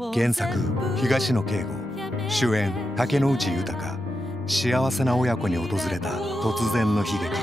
原作東野圭吾主演竹野内豊幸せな親子に訪れた突然の悲劇。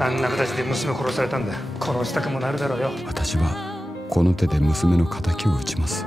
あんな形で娘殺されたんだ殺したくもなるだろうよ。私はこの手で娘の敵を討ちます。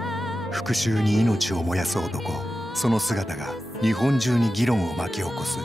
復讐に命を燃やす男その姿が日本中に議論を巻き起こす。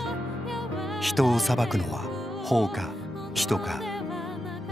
人を裁くのは法か人か。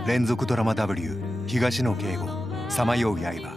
連続ドラマ W 東野圭吾さまよう刃。